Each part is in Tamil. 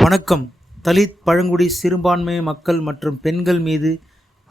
வணக்கம். தலித் பழங்குடி சிறுபான்மை மக்கள் மற்றும் பெண்கள் மீது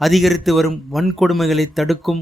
அதிகரித்து வரும் வன்கொடுமைகளை தடுக்கும்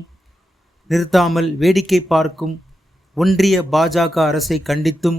நிறுத்தாமல் வேடிக்கை பார்க்கும் ஒன்றிய பாஜக அரசை கண்டித்தும்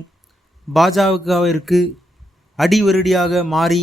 பாஜகவிற்கு அடிவருடியாக மாறி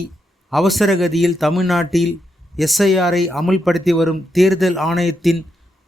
அவசரகதியில் தமிழ்நாட்டில் எஸ்ஐஆரை அமுல்படுத்தி வரும் தேர்தல் ஆணையத்தின்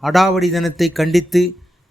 அடாவடி தினத்தை கண்டித்து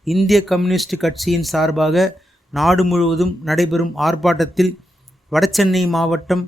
இந்திய கம்யூனிஸ்ட் கட்சியின் சார்பாக நாடு முழுவதும் நடைபெறும் ஆர்ப்பாட்டத்தில் வடசென்னை மாவட்டம்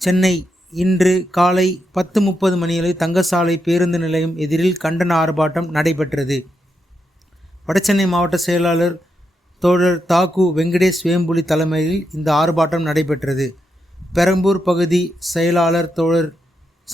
சென்னை. இன்று காலை பத்து முப்பது மணியளவில் தங்கசாலை பேருந்து நிலையம் எதிரில் கண்டன ஆர்ப்பாட்டம் நடைபெற்றது. வடசென்னை மாவட்ட செயலாளர் தோழர் தாக்கு வெங்கடேஷ் வேம்புலி தலைமையில் இந்த ஆர்ப்பாட்டம் நடைபெற்றது. பெரம்பூர் பகுதி செயலாளர் தோழர்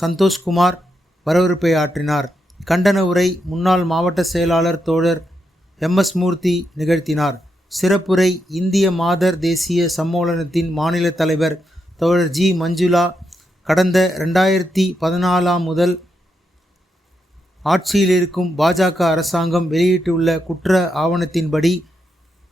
சந்தோஷ்குமார் வரவேற்பை ஆற்றினார். கண்டன உரை முன்னாள் மாவட்ட செயலாளர் தோழர் எம் எஸ் மூர்த்தி நிகழ்த்தினார். சிறப்புரை இந்திய மாதர் தேசிய சம்மேளனத்தின் மாநில தலைவர் தோழர் ஜி மஞ்சுளா கடந்த ரெண்டாயிரத்தி பதினாலாம் முதல் ஆட்சியில் இருக்கும் பாஜக அரசாங்கம் வெளியிட்டுள்ள குற்ற ஆவணத்தின்படி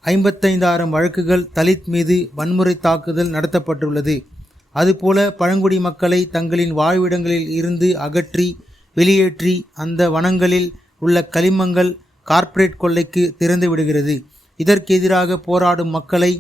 ஐம்பத்தைந்தாயிரம் வழக்குகள் தலித் மீது வன்முறை தாக்குதல் நடத்தப்பட்டுள்ளது. அதுபோல பழங்குடி மக்களை தங்களின் வாழ்விடங்களில் இருந்து அகற்றி வெளியேற்றி அந்த வனங்களில் உள்ள களிமங்கள் கார்ப்பரேட் கொள்ளைக்கு திறந்து விடுகிறது இதற்கு எதிராக போராடும் மக்களை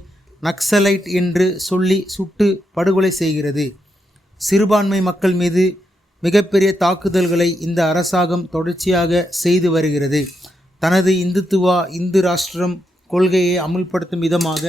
நக்சலைட் என்று சொல்லி சுட்டு படுகொலை செய்கிறது. சிறுபான்மை மக்கள் மீது மிகப்பெரிய தாக்குதல்களை இந்த அரசாங்கம் தொடர்ச்சியாக செய்து வருகிறது. தனது இந்துத்துவா இந்து ராஷ்டிரம் கொள்கையை அமுல்படுத்தும் விதமாக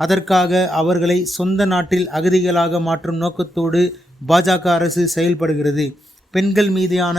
அதற்காக அவர்களை சொந்த நாட்டில் அகதிகளாக மாற்றும் நோக்கத்தோடு பாஜக அரசு செயல்படுகிறது. பெண்கள் மீதான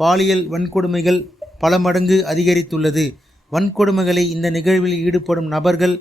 பாலியல் வன்கொடுமைகள் பல மடங்கு அதிகரித்துள்ளது. வன்கொடுமைகளை இந்த நிகழ்வில் ஈடுபடும் நபர்கள்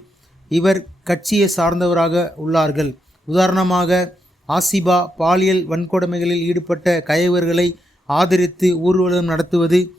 இவர் கட்சியை சார்ந்தவராக உள்ளார்கள். உதாரணமாக ஆசிபா பாலியல் வன்கொடுமைகளில் ஈடுபட்ட கயவர்களை ஆதரித்து ஊர்வலம் நடத்துவது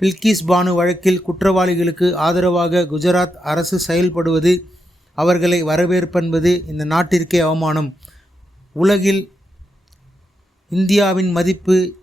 பில்கிஸ் பானு வழக்கில் குற்றவாளிகளுக்கு ஆதரவாக குஜராத் அரசு செயல்படுவது அவர்களை வரவேற்பென்பது இந்த நாட்டிற்கே அவமானம். உலகில் இந்தியாவின் மதிப்பு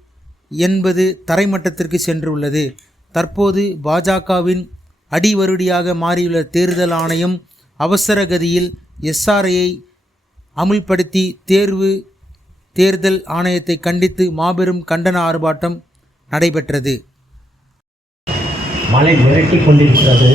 என்பது தரைமட்டத்திற்கு சென்றுள்ளது. தற்போது பாஜகவின் அடிவருடியாக மாறியுள்ள தேர்தல் ஆணையம் அவசரகதியில் எஸ்ஆர்ஐயை அமுல்படுத்தி தேர்வு தேர்தல் ஆணையத்தை கண்டித்து மாபெரும் கண்டன ஆர்ப்பாட்டம் நடைபெற்றது. மழை விரட்டி கொண்டிருக்கிறது.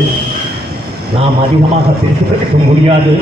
நாம் அதிகமாக பேசிவிட முடியாது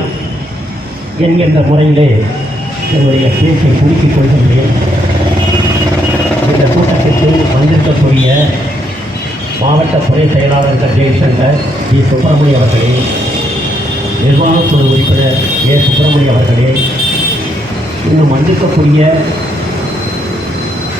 என்கின்ற முறையிலே என்னுடைய பேச்சை குறித்துக் கொள்கின்றேன். இந்த கூட்டத்திற்கு வந்திருக்கக்கூடிய மாவட்ட துறை செயலாளர் ஜெயசங்கர் ஜி சுப்பிரமணிய அவர்களே நிர்வாகக்குழு உறுப்பினர் ஏ. சுப்பிரமணிய அவர்களே இன்னும் மன்னிக்கக்கூடிய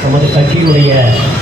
நமது கட்சியினுடைய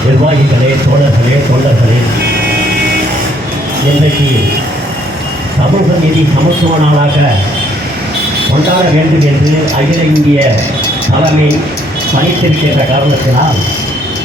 நிர்வாகிகளே தோழர்களே தொண்டர்களே இன்றைக்கு சமூக நீதி சமத்துவ நாளாக கொண்டாட வேண்டும் என்று அகில இந்திய தலைமை பணித்திருக்கின்ற காரணத்தினால்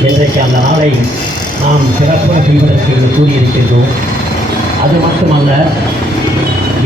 இன்றைக்கு அந்த நாளை நாம் சிறப்பாக செய்வதற்கு என்று கூறியிருக்கின்றோம். அது மட்டுமல்ல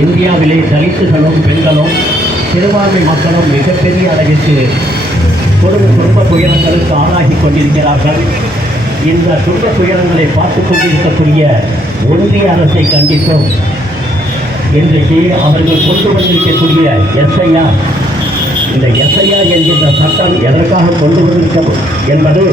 இந்தியாவிலே தலித்துகளும் பெண்களும் சிறுபான்மை மக்களும் மிகப்பெரிய அளவிற்கு குடும்ப குடும்ப துயரங்களுக்கு ஆளாகி கொண்டிருக்கிறார்கள். இந்த துன்ப துயரங்களை பார்த்து கொண்டிருக்கக்கூடிய ஒன்றிய அரசை கண்டித்தோம் இன்றைக்கு அவர்கள் கொண்டு வந்திருக்கக்கூடிய எஸ்ஐஆர். இந்த எஸ்ஐஆர் என்கின்ற சட்டம் எதற்காக கொண்டு வந்திருக்க என்பது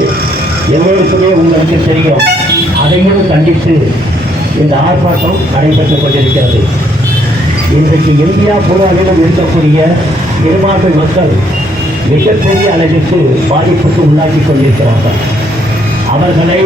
எல்லோருக்குமே உங்களுக்கு தெரியும். அதையும் கண்டித்து இந்த ஆர்ப்பாட்டம் நடைபெற்றுக் கொண்டிருக்கிறது. இன்றைக்கு இந்தியா பூராவிலும் இருக்கக்கூடிய சிறுபான்மை மக்கள் மிகப்பெரிய அளவிற்கு பாதிப்புக்கு உள்ளாக்கி கொண்டிருக்கிறார்கள். அவர்களை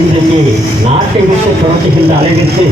இன்றைக்கு நாட்டை விட்டு துரத்துகின்ற அளவிற்கு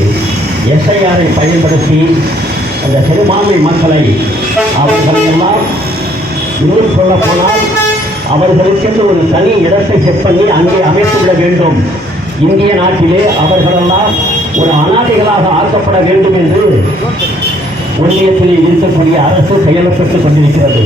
எஸ்ஐஆரை பயன்படுத்தி அந்த சிறுபான்மை மக்களை அவர்கள் எல்லாம் இன்னும் சொல்ல போனால் அவர்களுக்கென்று ஒரு தனி இடத்தை செட் பண்ணி அங்கே அமைத்துவிட வேண்டும். இந்திய நாட்டிலே அவர்களெல்லாம் ஒரு அனாதைகளாக ஆக்கப்பட வேண்டும் என்று ஒன்றியத்திலே இருக்கக்கூடிய அரசு செயல்பட்டுக் கொண்டிருக்கிறது.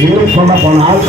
இன்னும் சொல்ல போனால்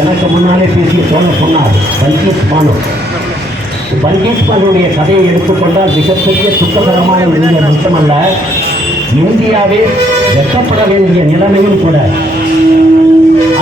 எனக்கு முன்னாலே பேசிய சொல்ல சொன்னார் பல்கீஸ் பானு. பல்கீஸ் பானுடைய கதையை எடுத்துக்கொண்டால் மிகப்பெரிய துக்ககரமான நிலை மட்டுமல்ல இந்தியாவே வெட்டப்பட வேண்டிய நிலைமையும் கூட.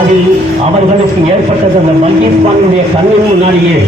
அதில் அவர்களுக்கு ஏற்பட்டது அந்த பல்கீஸ் பானுடைய கண்ணின் முன்னாடியே.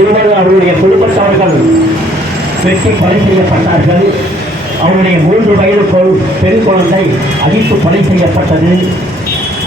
இருவர் அவருடைய குடும்பத்தவர்கள் வெட்டி கொலை செய்யப்பட்டார்கள். அவருடைய மூன்று வயதுக்குள் பெண் குழந்தை அடித்து கொலை செய்யப்பட்டது.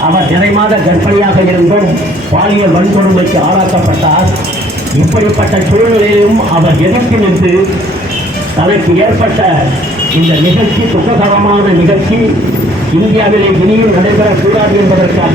அவர் நிறைமாத கர்ப்பிணியாக இருந்தும் பாலியல் வன்கொடுமைக்கு ஆளாக்கப்பட்டார். இப்படிப்பட்ட சூழ்நிலையிலும் அவர் எதிர்த்து நின்று தனக்கு ஏற்பட்ட இந்த நிகழ்ச்சி துக்ககரமான நிகழ்ச்சி இந்தியாவிலே இனியும் நடைபெறக்கூடாது என்பதற்காக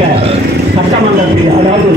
சட்டமன்றத்தில் அதாவது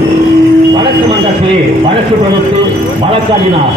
வழக்கு மன்றத்திலே வழக்கு தொடுத்து வழக்காடினார்.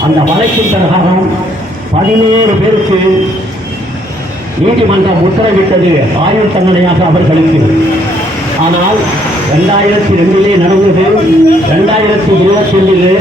அந்த வழக்கின் பிரகாரம் பதினோரு பேருக்கு நீதிமன்றம் உத்தரவிட்டது ஆயுள் தண்டனையாக அவர்களுக்கு. ஆனால் ரெண்டாயிரத்தி ரெண்டிலே நடந்தது. ரெண்டாயிரத்தி இருபத்தி ரெண்டிலே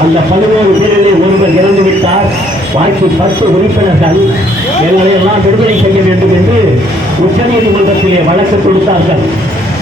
அந்த பதினோரு பேரிலே ஒருவர் இறந்துவிட்டார். பாக்கி பத்து உறுப்பினர்கள். எங்களை எல்லாம் விடுதலை செய்ய வேண்டும் என்று உச்சநீதிமன்றத்திலே வழக்கு கொடுத்தார்கள்.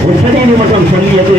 உச்சநீதிமன்றம் சொல்லியது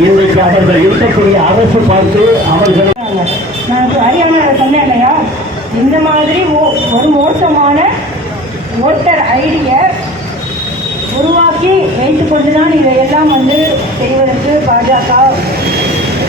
இன்றைக்கு அவர்கள் இருக்கக்கூடிய அரசு பார்த்து அவர்கள் நான் இப்போ சொன்னேன் இல்லையா? இந்த மாதிரி மோ- ஒரு மோசமான ஓட்டர் ஐடியை உருவாக்கி வைத்துக்கொண்டு தான் இதையெல்லாம் வந்து செய்வதற்கு பாஜக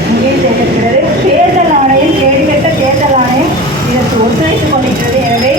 முடிவு செய்திருக்கிறது தேர்தல் ஆணையம் கேடுகெட்ட தேர்தல் ஆணையம் இதற்கு ஒத்துழைத்துக் கொண்டிருக்கிறது எனவே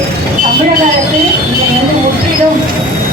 தமிழக அரசு இதை வந்து முற்றிலும்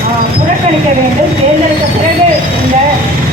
ஆ, புறக்கணிக்க வேண்டும். தேர்ந்தெடுத்த பிறகு இந்த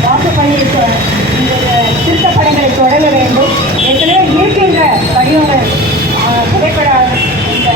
வாக்கு தொ- இந்த திருத்த பணிகளை தொடங்க வேண்டும். ஏற்கனவே இருக்கின்ற படிவங்கள் புகைப்பட இந்த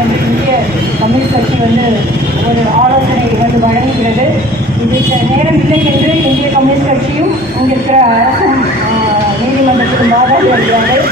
என்று இந்திய கம்யூனிஸ்ட் கட்சி வந்து ஒரு ஆலோசனை வந்து வழங்குகிறது. இதுக்கு நேரம் இல்லை என்று இந்திய கம்யூனிஸ்ட் கட்சியும் இங்கிருக்கிற அரசும் ஆ, நீதிமன்றத்திலும் வாதாடி வருகிறார்கள்.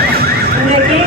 இன்றைக்கு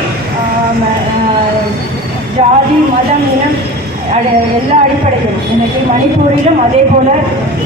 ஜாதி மதம் இனம் எல்லா அடிப்படையிலும். இன்னைக்கு மணிப்பூரிலும் அதே போல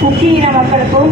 குக்கி இன மக்களுக்கும்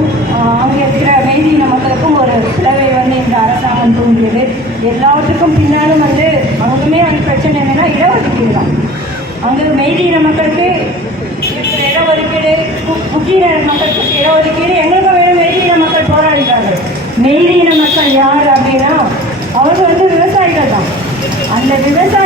அங்கே இருக்கிற மெய்தி இன மக்களுக்கும் ஒரு பிளவை வந்து இந்த அரசாங்கம் தூண்டியது. எல்லாத்துக்கும் பின்னாலும் வந்து அவங்களுமே வந்து பிரச்சனை என்னென்னா இடஒதுக்கீடு தான். அங்கே மெய்தி இன மக்களுக்கு இருக்கிற இடஒதுக்கீடு கு- குக்கி இன மக்களுக்கு இடஒதுக்கீடு எங்களுக்கும் வேணும் மெய்தி இன மக்கள் போராடுகிறார்கள் மெய்தி இன மக்கள் யார் அப்படின்னா அவங்க வந்து விவசாயிகள் தான். அந்த விவசாய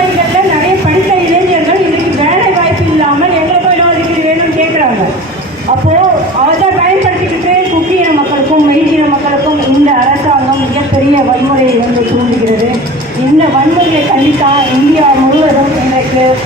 மக்களுக்கும் மக்களுக்கும் இந்த அரசாங்கம் மிகப்பெரிய வன்முறையை வந்து தூண்டுகிறது. இந்த வன்முறையை கண்டித்தான் இந்தியா முழுவதும் இன்றைக்கு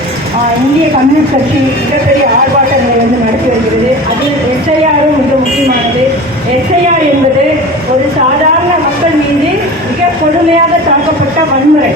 இந்திய கம்யூனிஸ்ட் கட்சி மிகப்பெரிய ஆர்ப்பாட்டங்களை வந்து நடத்தி வருகிறது. அதில் எஸ்ஐஆரும் மிக முக்கியமானது. எஸ்ஐஆர் என்பது ஒரு சாதாரண மக்கள் மீது மிக கொடுமையாக தாக்கப்பட்ட வன்முறை.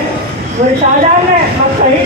ஒரு சாதாரண மக்கள்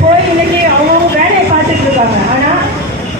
போய் இன்னைக்கு அவங்கவுங்க வேலையை பார்த்துட்டு இருக்காங்க. ஆனால்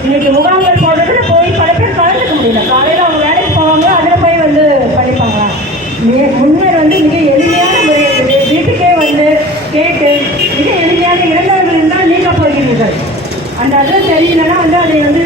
இன்னைக்கு முகாம்கள் போடுறதுல போய் பல பேர் கலந்துக்க முடியல காலையில் அவங்க வேலைக்கு போவாங்க அதில் போய் வந்து படிப்பாங்க மே- முன்னர் வந்து மிக எளிமையான முறையில் வீட்டுக்கே வந்து கேட்டு மிக எளிமையான இறந்தவர்கள் இருந்தால் நீக்க போகிறீர்கள். அந்த அட்ரஸ் தெரியலன்னா வந்து அதை வந்து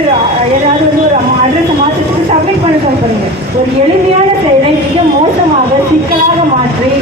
ஏதாவது வந்து ஒரு அட்ரஸை மாற்றத்துக்கு சப்மிட் பண்ண சொல்றீங்க ஒரு எளிமையான செயலை மிக மோசமாக சிக்கலாக மாற்றி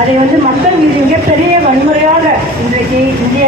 அதை வந்து மக்கள் மீது மிகப்பெரிய வன்முறையாக இன்றைக்கு இந்திய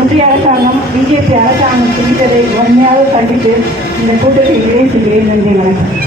ஒன்றிய அரசாங்கம் பிஜேபி அரசாங்கம் செய்ததை வன்மையாக கண்டித்து இந்த கூட்டத்தை நிறைவு செய்கிறேன் நன்றி வணக்கம்.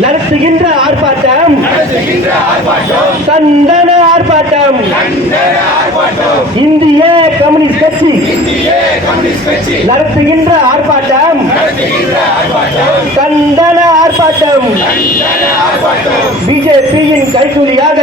நடத்துகின்ற ஆர்ப்பாட்டம். கண்டன ஆர்ப்பாட்டம். இந்திய கம்யூனிஸ்ட் கட்சி நடத்துகின்ற ஆர்ப்பாட்டம். கண்டன ஆர்ப்பாட்டம். பிஜேபியின் கைகூலியாக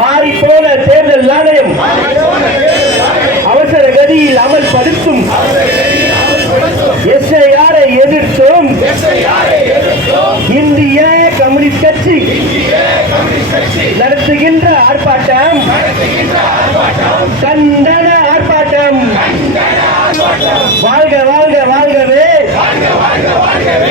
மாறிப்போன தேர்தல் ஆணையம்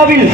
இந்தியாவில்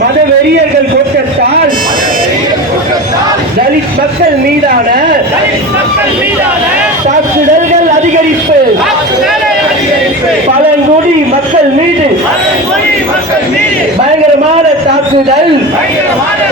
மதவெறியர்கள் கூட்டத்தால் தலித் மக்கள் மீதான தாக்குதல்கள் அதிகரிப்பு. பழங்குடி மக்கள் மீது பயங்கரமான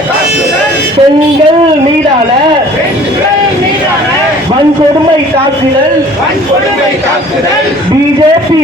தாக்குதல். பெண்கள் மீதான வன்கொடுமை தாக்குதல். பிஜேபி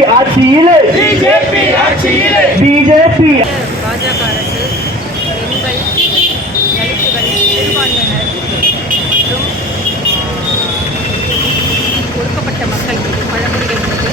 ஆட்சியில். பிஜேபி பாஜக அரசு பெண்கள் தலித்துகள் சிறுபான்மையினர் மற்றும் ஒடுக்கப்பட்ட மக்கள் மீது பழங்குடிகள் மீது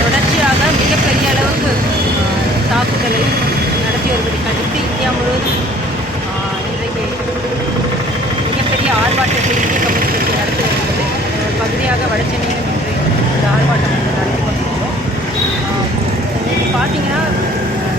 தொடர்ச்சியாக மிகப்பெரிய அளவுக்கு தாக்குதலை நடத்தி வருவதை கண்டித்து இந்தியா முழுவதும் இன்றைக்கு மிகப்பெரிய ஆர்ப்பாட்டத்தை இந்திய கம்யூனிஸ்ட் கட்சி நடத்தி வருகிறது அதன் ஒரு பகுதியாக வடச்சென்னையில் நின்று இந்த ஆர்ப்பாட்டம் வந்து நடத்தி கொண்டிருக்கிறோம் இன்னைக்கு பார்த்தீங்கன்னா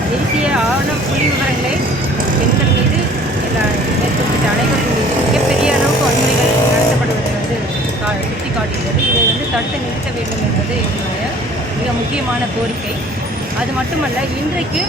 தேசிய ஆவண புள்ளி விவரங்களை பெண்கள் மீது எல்லா மேற்கொண்ட அனைவரின் மீது மிகப்பெரிய அளவுக்கு வன்முறைகள் நடத்தப்படுவதை வந்து கா சுட்டி காட்டுகிறது இதை வந்து தடுத்து நிறுத்த வேண்டும் என்பது என்னுடைய மிக முக்கியமான கோரிக்கை. அது மட்டுமல்ல இன்றைக்கு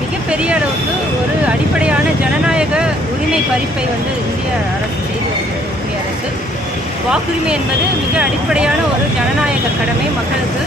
மிகப்பெரிய அளவுக்கு ஒரு அடிப்படையான ஜனநாயக உரிமை பறிப்பை வந்து இந்திய அரசு செய்து வருகிறது ஒன்றிய அரசு வாக்குரிமை என்பது மிக அடிப்படையான ஒரு ஜனநாயக கடமை மக்களுக்கு.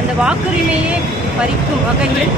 அந்த வாக்குரிமையை பறிக்கும் வகையில்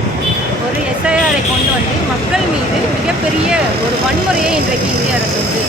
ஒரு எஸ்ஐஆரை கொண்டு வந்து மக்கள் மீது மிகப்பெரிய ஒரு வன்முறையை இன்றைக்கு இந்திய அரசு வந்து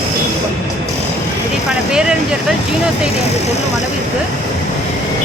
இதை பல பேரறிஞர்கள் ஜீனோசைடு என்று சொல்லும் அளவிற்கு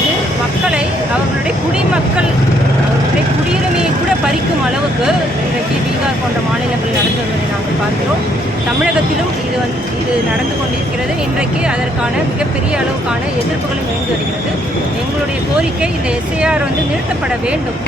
இது மக்களை அவர்களுடைய குடிமக்கள் அவர்களுடைய குடியுரிமையை கூட பறிக்கும் அளவுக்கு இன்றைக்கு பீகார் போன்ற மாநிலங்கள் நடந்து வருவதை நாங்கள் பார்க்கிறோம் தமிழகத்திலும் இது வந்து இது நடந்து கொண்டிருக்கிறது. இன்றைக்கு அதற்கான மிகப்பெரிய அளவுக்கான எதிர்ப்புகளும் எழுந்து வருகிறது. எங்களுடைய கோரிக்கை இந்த எஸ்ஐஆர் வந்து நிறுத்தப்பட வேண்டும்.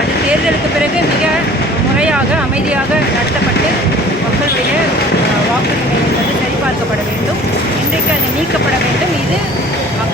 அது தேர்தலுக்கு பிறகு மிக முறையாக அமைதியாக நடத்தப்பட்டு மக்களுடைய வாக்குரிமை என்பது சரிபார்க்கப்பட வேண்டும். இன்றைக்கு அது நீக்கப்பட வேண்டும். இது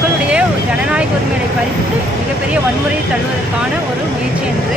மக்களுடைய ஜனநாயக உரிமையை பறித்து மிகப்பெரிய வன்முறையை தள்ளுவதற்கான ஒரு முயற்சி என்று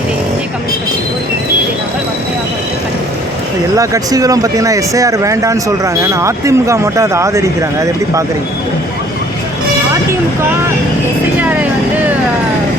இதை இந்திய கம்யூனிஸ்ட் கட்சி கூறுகிறது இதை நாங்கள் வன்மையாக வந்து எல்லா கட்சிகளும் பார்த்தீங்கன்னா எஸ்ஐஆர் வேண்டான்னு சொல்கிறாங்க ஆனால் அதிமுக மட்டும் அதை ஆதரிக்கிறாங்க. அதை எப்படி பார்க்குறீங்க? அதிமுக எஸ்ஐஆரை வந்து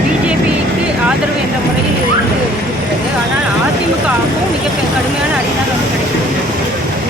பிஜேபிக்கு ஆதரவு என்ற முறையில் இருந்து இருக்கிறது ஆனால் அதிமுகவுக்கும் மிக கடுமையான அடிதான் வந்து கிடைக்கிறது.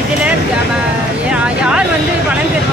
இதில் யார் வந்து பெறுவார்கள்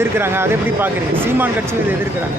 எதிர்க்கிறாங்க. அதை எப்படி பார்க்குறீங்க? சீமான் கட்சியும் இதை எதிர்க்கிறாங்க.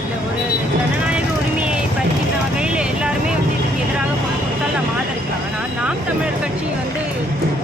இந்த ஒரு ஜனநாயக உரிமையை பறிக்கின்ற வகையில் எல்லாருமே வந்து இதுக்கு எதிராக குரல் கொடுத்தால் நம்ம ஆதரிக்கலாம் ஆனால் நாம் தமிழர் கட்சி வந்து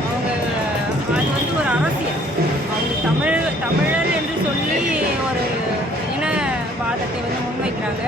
அவங்க அது வந்து ஒரு அரசியல். அவங்க தமிழ் தமிழர் என்று சொல்லி ஒரு இனவாதத்தை வந்து முன்வைக்கிறாங்க.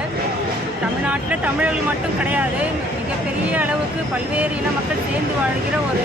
தமிழ்நாட்டில் தமிழர்கள் மட்டும் கிடையாது மிகப்பெரிய அளவுக்கு பல்வேறு இன மக்கள் சேர்ந்து வாழ்கிற ஒரு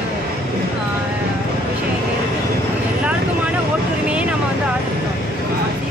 விஷயம் இருக்குது எல்லாருக்குமான ஓட்டுரிமையை நம்ம வந்து ஆதரிக்கிறோம்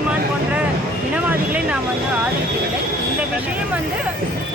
ஆஹ், சீமான் போன்ற இனவாதிகளை நாம் வந்து ஆதரிக்கவில்லை. இந்த விஷயம் வந்து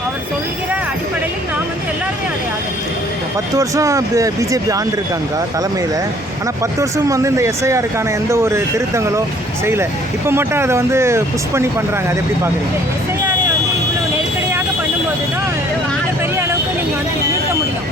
அவர் சொல்கிற அடிப்படையில் நாம் வந்து எல்லாருமே அதை ஆதரிக்கிறோம் பத்து வருஷம் பிஜேபி ஆண்டு இருக்காங்க தலைமையில். ஆனால் பத்து வருஷம் வந்து இந்த எஸ்ஐஆருக்கான எந்த ஒரு திருத்தங்களோ செய்யலை. இப்போ மட்டும் அதை வந்து புஷ் பண்ணி பண்ணுறாங்க அதை எப்படி பார்க்குறீங்க எஸ்ஐஆரை வந்து இவ்வளோ நெருக்கடியாக பண்ணும்போது தான் மிகப்பெரிய அளவுக்கு நீங்கள் வந்து நிறுத்த முடியும்.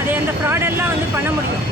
அது அந்த ஃப்ராடெல்லாம் வந்து பண்ண முடியும்.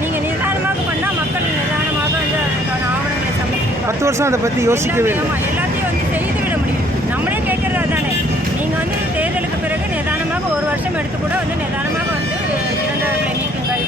நீங்கள் நிதானமாக பண்ணால் மக்கள் நிதானமாக பத்து வருஷம் அதை பற்றி யோசிக்கவே இல்லை. எல்லாத்தையும் வந்து செய்து விட முடியும். நம்மளே கேட்கறது தானே நீங்கள் வந்து தேர்தலுக்கு பிறகு நிதானமாக ஒரு வருஷம் எடுத்து கூட வந்து நிதானமாக வந்து இறந்தவர்களை நீக்குங்கள்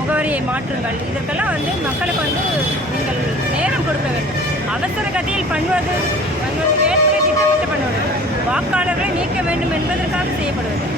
முகவரியை மாற்றுங்கள். இதற்கெல்லாம் வந்து மக்களுக்கு வந்து நீங்கள் நேரம் கொடுக்க வேண்டும். அவசர கதையில் பண்ணுவது பண்ணுவது வேட்புரை திட்டமிட்டு பண்ணுவது வாக்காளர்களை நீக்க வேண்டும் என்பதற்காக செய்யப்படுவது.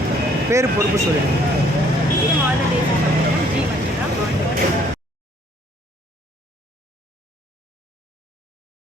பேர் பொறுப்பு சொல்லுங்கள்